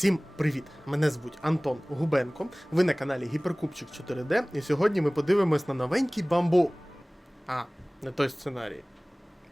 Всім привіт! Мене звуть Антон Губенко. Ви на каналі Гіперкупчик 4D, і сьогодні ми подивимось на новенький бамбу. А, не той сценарій.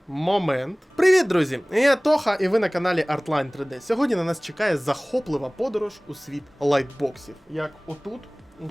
Момент. Привіт, друзі! Я Тоха, і ви на каналі Artline 3D. Сьогодні на нас чекає захоплива подорож у світ лайтбоксів. Як отут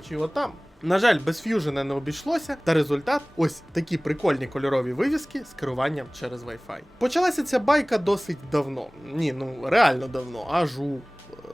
чи отам. На жаль, без ф'южена не обійшлося, та результат ось такі прикольні кольорові вивіски з керуванням через Wi-Fi. Почалася ця байка досить давно. Ні, ну реально давно, аж у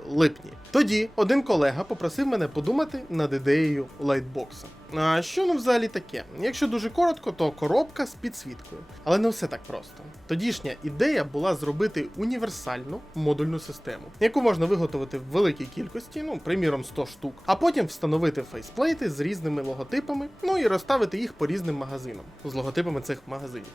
липні. Тоді один колега попросив мене подумати над ідеєю лайтбокса. А що ну взагалі таке? Якщо дуже коротко, то коробка з підсвіткою. Але не все так просто. Тодішня ідея була зробити універсальну модульну систему, яку можна виготовити в великій кількості, ну, приміром 100 штук, а потім встановити фейсплейти з різними логотипами, ну і розставити їх по різним магазинам з логотипами цих магазинів.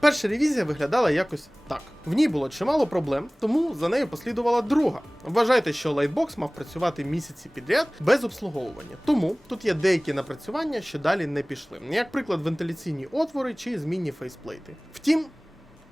Перша ревізія виглядала якось так. В ній було чимало проблем, тому за нею послідувала друга. Вважайте, що лайтбокс мав працювати місяці підряд без обслуговування. Тому тут є деякі напрацювання, що далі не пішли. Як приклад, вентиляційні отвори чи змінні фейсплейти. Втім.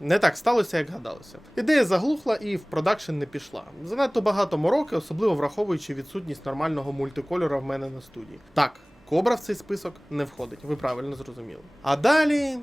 Не так сталося, як гадалося. Ідея заглухла і в продакшн не пішла. Занадто багато мороки, особливо враховуючи відсутність нормального мультикольора в мене на студії. Так, кобра в цей список не входить, ви правильно зрозуміли. А далі.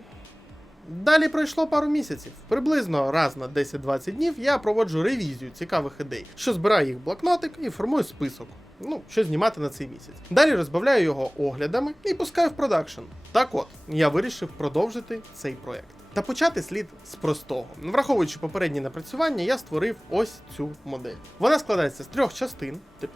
Далі пройшло пару місяців. Приблизно раз на 10-20 днів я проводжу ревізію цікавих ідей, що збираю їх в блокнотик і формую список. Ну, що знімати на цей місяць. Далі розбавляю його оглядами і пускаю в продакшн. Так от, я вирішив продовжити цей проект. Та почати слід з простого. Враховуючи попередні напрацювання, я створив ось цю модель. Вона складається з трьох частин. Тип,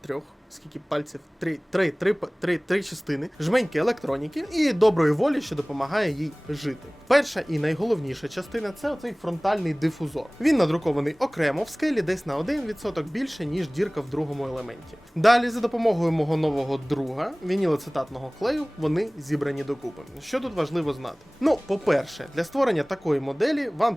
трьох. Скільки пальців? Три, три, три, три, три частини, жменьки електроніки і доброї волі, що допомагає їй жити. Перша і найголовніша частина це оцей фронтальний дифузор. Він надрукований окремо в скелі десь на 1% більше, ніж дірка в другому елементі. Далі, за допомогою мого нового друга, вінілоцетатного клею, вони зібрані докупи. Що тут важливо знати? Ну, по-перше, для створення такої моделі вам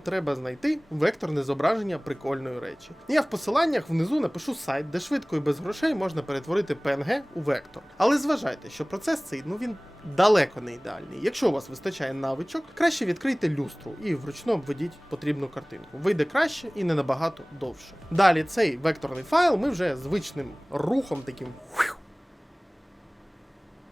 треба знайти векторне зображення прикольної речі. Я в посиланнях внизу напишу сайт, де швидко і без грошей можна перетворити PNG у вектор. Але зважайте, що процес цей ну він далеко не ідеальний. Якщо у вас вистачає навичок, краще відкрийте люстру і вручну обведіть потрібну картинку. Вийде краще і не набагато довше. Далі цей векторний файл ми вже звичним рухом таким.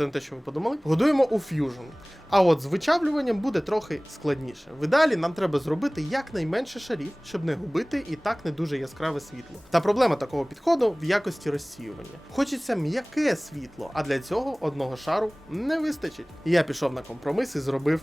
Це не те, що ви подумали. Годуємо у Fusion. А от з вичавлюванням буде трохи складніше. В ідеалі нам треба зробити якнайменше шарів, щоб не губити і так не дуже яскраве світло. Та проблема такого підходу в якості розсіювання. Хочеться м'яке світло, а для цього одного шару не вистачить. Я пішов на компроміс і зробив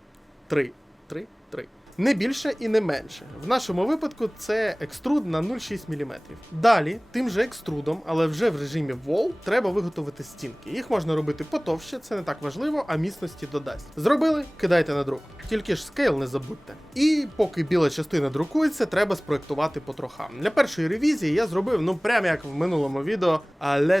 три. Три, три. Не більше і не менше. В нашому випадку це екструд на 0,6 мм. Далі, тим же екструдом, але вже в режимі Wall, треба виготовити стінки. Їх можна робити потовще, це не так важливо, а міцності додасть. Зробили, кидайте на друк. Тільки ж скейл не забудьте. І поки біла частина друкується, треба спроектувати по трохам. Для першої ревізії я зробив, ну прямо як в минулому відео, але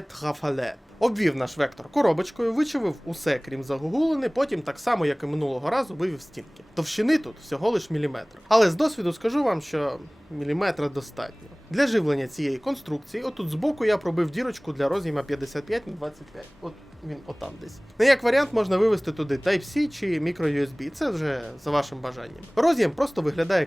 трафале. Обвів наш вектор коробочкою, вичавив усе, крім загугулини, потім так само, як і минулого разу, вивів стінки. Товщини тут всього лиш міліметр. Але з досвіду скажу вам, що міліметра достатньо. Для живлення цієї конструкції, отут збоку я пробив дірочку для роз'єма 55 на 25. От він отам десь. Ну, як варіант, можна вивести туди Type-C чи microUSB, це вже за вашим бажанням. Роз'єм просто виглядає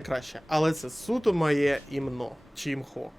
краще, але це суто моє імно чи імхо.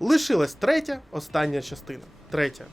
Лишилась третя, остання частина. Третя.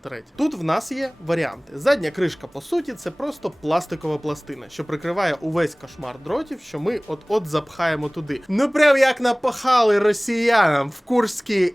Третя. Тут в нас є варіанти. Задня кришка, по суті, це просто пластикова пластина, що прикриває увесь кошмар дротів, що ми от-от запхаємо туди. Ну прям як напахали росіянам в Курській.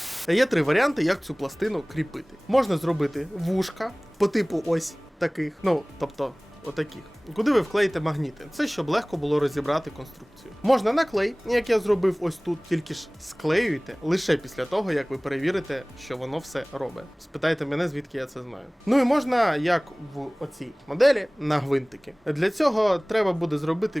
Є три варіанти, як цю пластину кріпити. Можна зробити вушка по типу ось таких. Ну, тобто. Отаких. Куди ви вклеїте магніти? Це щоб легко було розібрати конструкцію. Можна на клей, як я зробив ось тут, тільки ж склеюйте лише після того, як ви перевірите, що воно все робить. Спитайте мене, звідки я це знаю. Ну і можна, як в оцій моделі, на гвинтики. Для цього треба буде зробити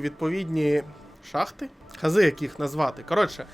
відповідні шахти, хази, яких назвати. Коротше,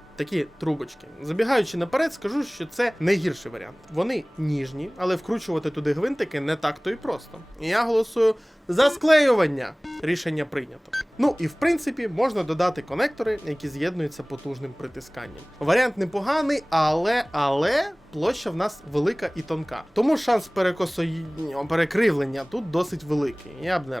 такі трубочки. Забігаючи наперед, скажу, що це найгірший варіант. Вони ніжні, але вкручувати туди гвинтики не так то і просто. І я голосую за склеювання. Рішення прийнято. Ну і в принципі можна додати конектори, які з'єднуються потужним притисканням. Варіант непоганий, але але площа в нас велика і тонка. Тому шанс перекосої... перекривлення тут досить великий. Я б не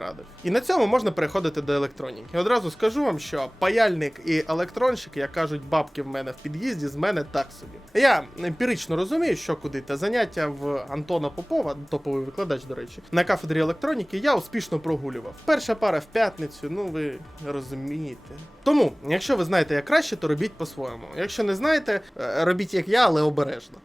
радив. І на цьому можна переходити до електроніки. Одразу скажу вам, що паяльник і електронщик, як кажуть, бабки в мене в під'їзді, з мене так собі. Я емпірично розумію, що куди та заняття в Антона Попова, топовий викладач, до речі, на кафедрі електроніки я успішно прогулював. Перша пара в п'ятницю, ну ви розумієте. Тому, якщо ви знаєте як краще, то робіть по-своєму. Якщо не знаєте, е, робіть як я, але обережно.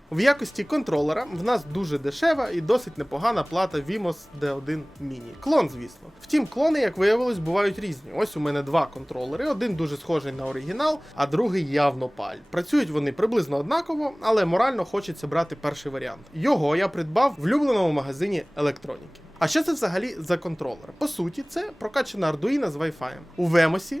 В якості контролера в нас дуже дешева і досить непогана плата Vimos D1 Mini. Клон, звісно. Втім, клони, як виявилось, бувають різні. Ось у мене два контролери: один дуже схожий на оригінал, а другий явно паль. Працюють вони приблизно однаково, але морально хочеться брати перший варіант. Його я придбав в улюбленому магазині електроніки. А що це взагалі за контролер? По суті, це прокачана Arduino з Wi-Fi. У Вемосі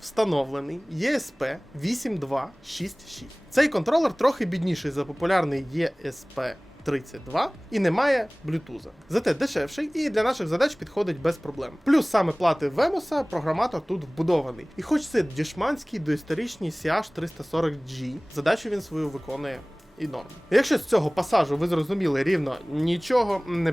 встановлений ESP 8266. Цей контролер трохи бідніший за популярний ESP 32 і не має блютуза. Зате дешевший і для наших задач підходить без проблем. Плюс саме плати Вемоса програматор тут вбудований. І хоч це дішманський доісторичний CH340G, задачу він свою виконує і норм. Якщо з цього пасажу ви зрозуміли рівно нічого, не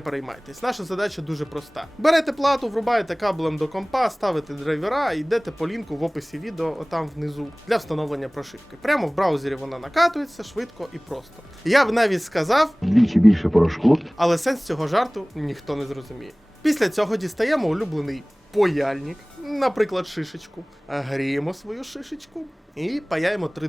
переймайтесь. Наша задача дуже проста. Берете плату, врубаєте кабелем до компа, ставите драйвера і йдете по лінку в описі відео, отам внизу, для встановлення прошивки. Прямо в браузері вона накатується швидко і просто. Я б навіть сказав, Вдвічі більше порошку. але сенс цього жарту ніхто не зрозуміє. Після цього дістаємо улюблений паяльник, наприклад, шишечку, гріємо свою шишечку і паяємо три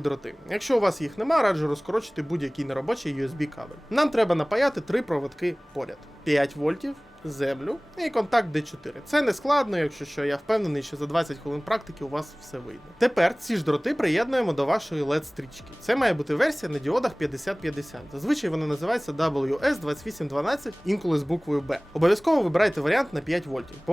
дроти. Якщо у вас їх нема, раджу розкорочити будь-який неробочий USB кабель. Нам треба напаяти три проводки поряд: 5 вольтів. Землю і контакт D4. Це не складно, якщо що, я впевнений, що за 20 хвилин практики у вас все вийде. Тепер ці ж дроти приєднуємо до вашої LED стрічки. Це має бути версія на діодах 5050. Зазвичай вона називається WS2812, інколи з буквою B. Обов'язково вибирайте варіант на 5 вольтів, бо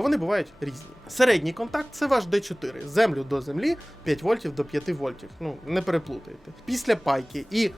вони бувають різні. Середній контакт це ваш D4. Землю до землі, 5 вольтів до 5 вольтів. Ну, не переплутайте. Після пайки і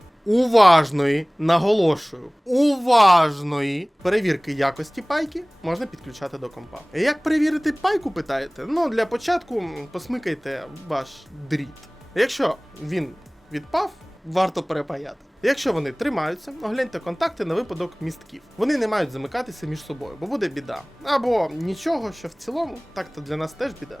уважної, наголошую, уважної перевірки якості пайки можна підключати до компа. Як перевірити пайку, питаєте? Ну, для початку посмикайте ваш дріт. Якщо він відпав, варто перепаяти. Якщо вони тримаються, огляньте контакти на випадок містків. Вони не мають замикатися між собою, бо буде біда. Або нічого, що в цілому, так то для нас теж біда.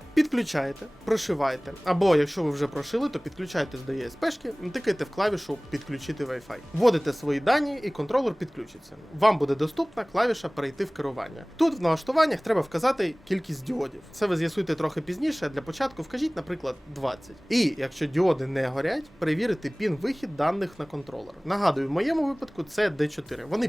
Підключаєте, прошиваєте. Або якщо ви вже прошили, то підключайтесь до ESP-шки, тикайте в клавішу Підключити Wi-Fi. Вводите свої дані і контролер підключиться. Вам буде доступна клавіша Перейти в керування. Тут в налаштуваннях треба вказати кількість діодів. Це ви з'ясуєте трохи пізніше. Для початку вкажіть, наприклад, 20. І якщо діоди не горять, перевірити пін вихід даних на контролер. Нагадую, в моєму випадку це D4. Вони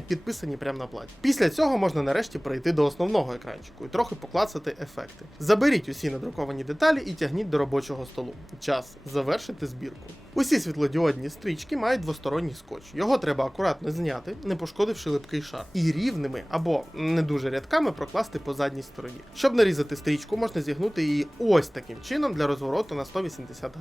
підписані прямо на платі. Після цього можна нарешті перейти до основного екранчику і трохи поклацати ефекти. Заберіть усі надруковані деталі і тягніть до робочого столу. Час завершити збірку. Усі світлодіодні стрічки мають двосторонній скотч. Його треба акуратно зняти, не пошкодивши липкий шар, і рівними або не дуже рядками прокласти по задній стороні. Щоб нарізати стрічку, можна зігнути її ось таким чином для розвороту на 180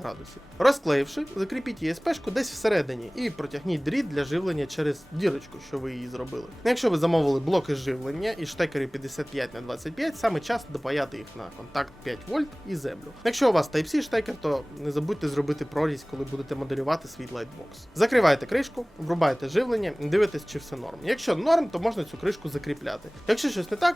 градусів. Розклеївши, закріпіть ЄСПшку десь всередині і протягніть дріт для живлення через дірочку, що ви її зробили. Якщо ви замовили блоки живлення і штекери 55 на 25, саме час допаяти їх на контакт 5 вольт і землю. Якщо у вас Type-C штекер, то не забудьте зробити прорізь, коли будете моделювати свій лайтбокс. Закриваєте кришку, врубаєте живлення, дивитесь, чи все норм. Якщо норм, то можна цю кришку закріпляти. Якщо щось не так,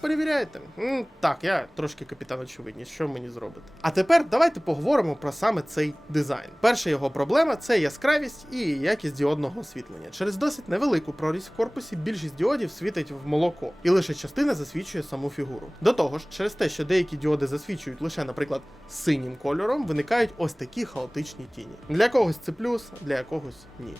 перевіряєте. М, так, я трошки капітан очевидність, що мені зробити. А тепер давайте поговоримо про саме цей дизайн. Перша його проблема це яскравість і якість діодного освітлення. Через досить невелику прорізь в корпусі більшість діодів світить в молоко, і лише частина засвічує саму фігуру. До того ж, через те, що деякі діоди засвічують лише, наприклад, синім кольором, виникають ось такі хаотичні тіні. Для когось це плюс, для якогось ні.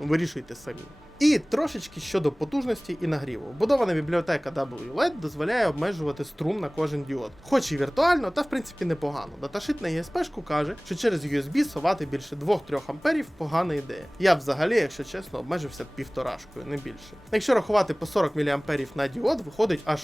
Вирішуйте самі. І трошечки щодо потужності і нагріву. Вбудована бібліотека WLED дозволяє обмежувати струм на кожен діод. Хоч і віртуально, та в принципі непогано. Даташит на ESP-шку каже, що через USB совати більше 2-3 амперів погана ідея. Я взагалі, якщо чесно, обмежився півторашкою, не більше. Якщо рахувати по 40 мА на діод, виходить аж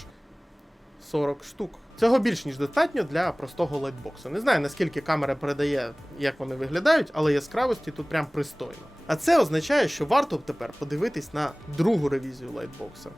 40 штук. Цього більш ніж достатньо для простого лайтбоксу. Не знаю наскільки камера передає, як вони виглядають, але яскравості тут прям пристойно. А це означає, що варто б тепер подивитись на другу ревізію лайтбокса.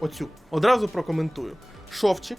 Оцю. Одразу прокоментую. Шовчик.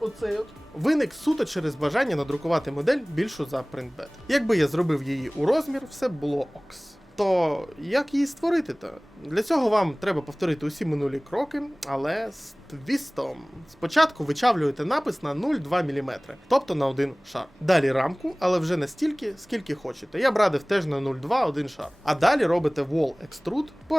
Оцей от. Виник суто через бажання надрукувати модель більшу за принтбет. Якби я зробив її у розмір, все було окс. То як її створити то? Для цього вам треба повторити усі минулі кроки, але з твістом. Спочатку вичавлюєте напис на 0,2 мм, тобто на один шар. Далі рамку, але вже настільки, скільки хочете. Я б радив теж на 0,2 один шар. А далі робите wall extrude по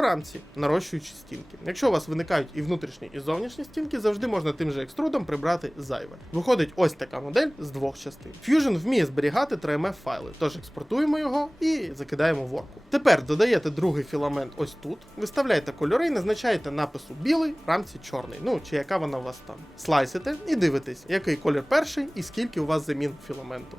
рамці, нарощуючи стінки. Якщо у вас виникають і внутрішні, і зовнішні стінки, завжди можна тим же екструдом прибрати зайве. Виходить ось така модель з двох частин. Fusion вміє зберігати 3MF файли, тож експортуємо його і закидаємо в орку. Тепер додаєте другий філамент ось тут, виставляєте кольори назначаєте напису білий, рамці чорний. Ну чи яка вона у вас там. Слайсите і дивитесь, який колір перший і скільки у вас замін філаменту.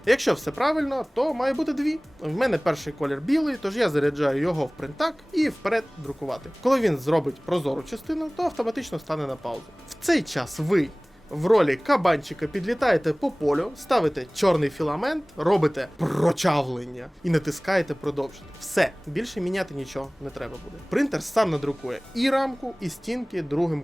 Якщо все правильно, то має бути дві. В мене перший колір білий, тож я заряджаю його в принтак і вперед друкувати. Коли він зробить прозору частину, то автоматично стане на паузу. В цей час ви в ролі кабанчика підлітаєте по полю, ставите чорний філамент, робите прочавлення і натискаєте продовжити. Все, більше міняти нічого не треба буде. Принтер сам надрукує і рамку, і стінки другим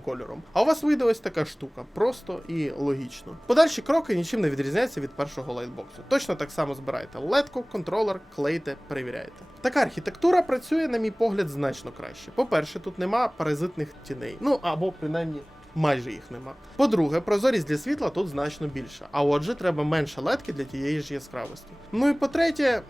кольором. А у вас вийде ось така штука, просто і логічно. Подальші кроки нічим не відрізняються від першого лайтбоксу. Точно так само збираєте летку, контролер, клеїте, перевіряєте. Така архітектура працює, на мій погляд, значно краще. По-перше, тут нема паразитних тіней. Ну або принаймні майже їх нема. По-друге, прозорість для світла тут значно більша, а отже, треба менше ледки для тієї ж яскравості. Ну і по-третє,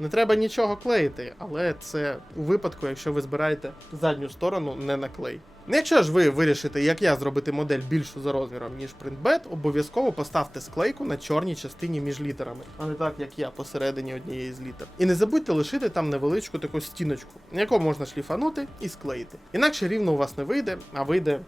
не треба нічого клеїти, але це у випадку, якщо ви збираєте задню сторону не на клей. Ну, Якщо ж ви вирішите, як я зробити модель більшу за розміром, ніж принтбет, обов'язково поставте склейку на чорній частині між літерами, а не так, як я посередині однієї з літер. І не забудьте лишити там невеличку таку стіночку, яку можна шліфанути і склеїти. Інакше рівно у вас не вийде, а вийде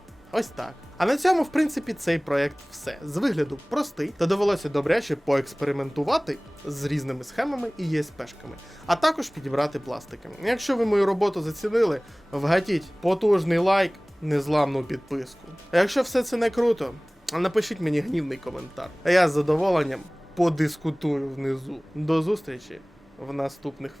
Ось так. А на цьому, в принципі, цей проект все. З вигляду простий, та довелося добряче поекспериментувати з різними схемами і ЄСПшками, а також підібрати пластики. Якщо ви мою роботу зацінили, вгатіть потужний лайк, незламну підписку. А якщо все це не круто, напишіть мені гнівний коментар. А я з задоволенням подискутую внизу. До зустрічі в наступних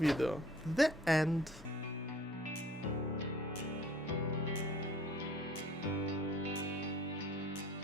відео. The End.